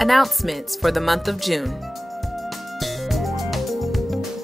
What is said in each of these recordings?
Announcements for the month of June.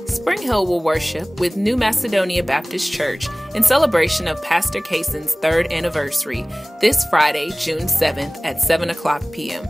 Springhill will worship with New Macedonia Baptist Church in celebration of Pastor Kaysen's third anniversary this Friday, June 7th at 7 o'clock p.m.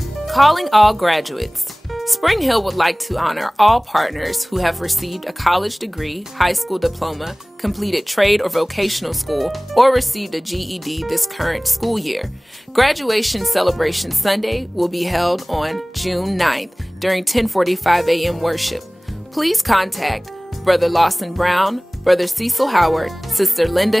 Calling all graduates. Springhill would like to honor all partners who have received a college degree, high school diploma, completed trade or vocational school, or received a GED this current school year. Graduation Celebration Sunday will be held on June 9th during 10:45 a.m. worship. Please contact Brother Lawson Brown, Brother Cecil Howard, Sister Linda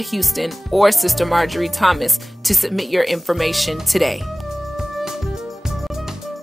Houston, or Sister Marjorie Thomas to submit your information today.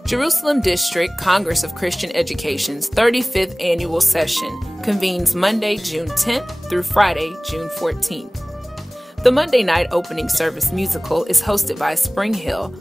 Jerusalem District Congress of Christian Education's 35th annual session convenes Monday, June 10th through Friday, June 14th. The Monday night opening service musical is hosted by Springhill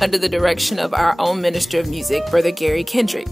under the direction of our own Minister of Music, Brother Gary Kendrick.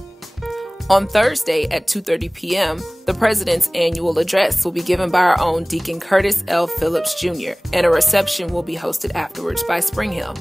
On Thursday at 2:30 p.m., the president's annual address will be given by our own Deacon Curtis L. Phillips Jr., and a reception will be hosted afterwards by Springhill.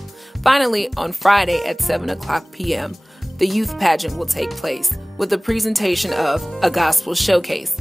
Finally, on Friday at 7 o'clock p.m., the youth pageant will take place with the presentation of a gospel showcase.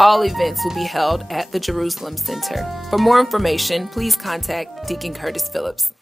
All events will be held at the Jerusalem Center. For more information, please contact Deacon Curtis Phillips.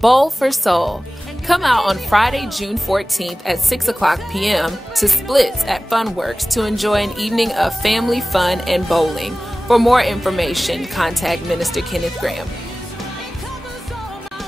Bowl for Soul. Come out on Friday, June 14th at 6 o'clock p.m. to Splits at Funworks to enjoy an evening of family fun and bowling. For more information, contact Minister Kenneth Graham.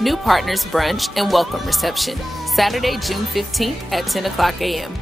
New Partners Brunch and Welcome Reception, Saturday, June 15th at 10 o'clock a.m.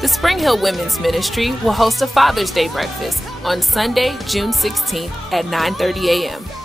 The Springhill Women's Ministry will host a Father's Day breakfast on Sunday, June 16th at 9:30 a.m.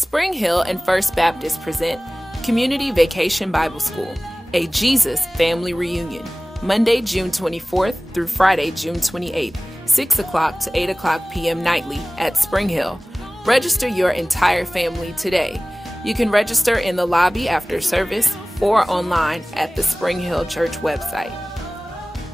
Springhill and First Baptist present Community Vacation Bible School, a Jesus family reunion, Monday, June 24th through Friday, June 28th, 6 o'clock to 8 o'clock p.m. nightly at Springhill. Register your entire family today. You can register in the lobby after service or online at the Springhill Church website.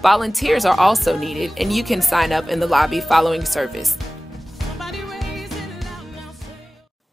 Volunteers are also needed, and you can sign up in the lobby following service.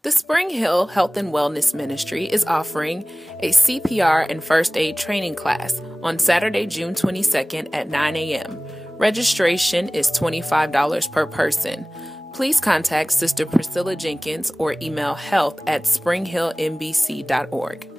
The Springhill Health and Wellness Ministry is offering a CPR and first aid training class on Saturday, June 22nd at 9 a.m. Registration is $25 per person. Please contact Sister Priscilla Jenkins or email health at springhillmbc.org.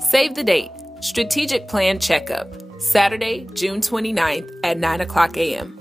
Save the date Strategic Plan Checkup, Saturday, June 29th at 9 o'clock a.m.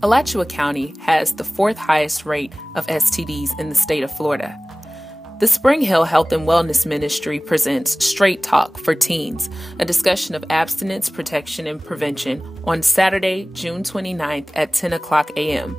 Alachua County has the fourth highest rate of STDs in the state of Florida. The Springhill Health and Wellness Ministry presents Straight Talk for Teens, a discussion of abstinence, protection, and prevention on Saturday, June 29th at 10 o'clock a.m.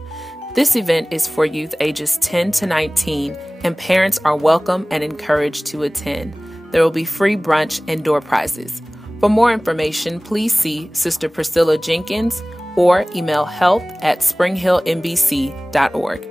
This event is for youth ages 10 to 19, and parents are welcome and encouraged to attend. There will be free brunch and door prizes. For more information, please see Sister Priscilla Jenkins or email health at springhillmbc.org.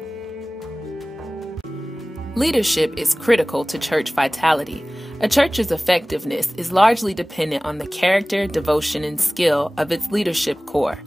Leadership is critical to church vitality. A church's effectiveness is largely dependent on the character, devotion, and skill of its leadership core.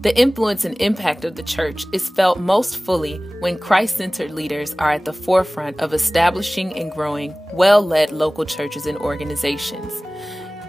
The influence and impact of the church is felt most fully when Christ centered leaders are at the forefront of establishing and growing well led local churches and organizations.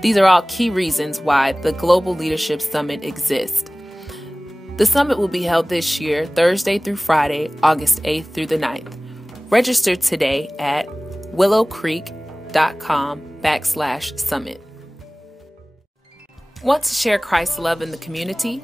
These are all key reasons why the Global Leadership Summit exists. The summit will be held this year, Thursday through Friday, August 8th through the 9th. Register today at willowcreek.com backslash summit. Want to share Christ's love in the community?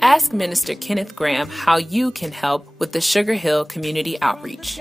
Ask Minister Kenneth Graham how you can help with the Sugar Hill Community Outreach.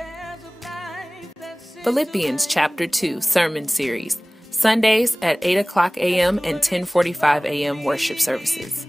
Philippians chapter 2 sermon series, Sundays at 8 o'clock a.m. and 10:45 a.m. worship services.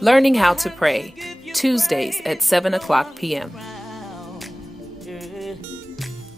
Learning How to Pray, Tuesdays at 7 o'clock p.m.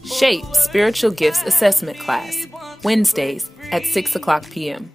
Shape Spiritual Gifts Assessment Class, Wednesdays at 6 o'clock p.m.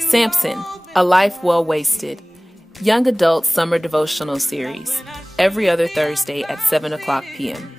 Samson, A Life Well Wasted, Young Adult Summer Devotional Series, every other Thursday at 7 o'clock p.m.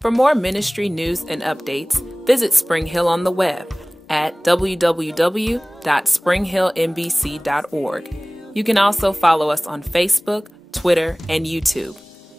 For more ministry news and updates, visit Springhill on the web at www.springhillmbc.org. You can also follow us on Facebook, Twitter, and YouTube.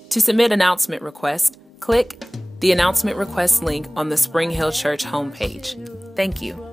To submit announcement requests, click the announcement request link on the Springhill Church homepage. Thank you.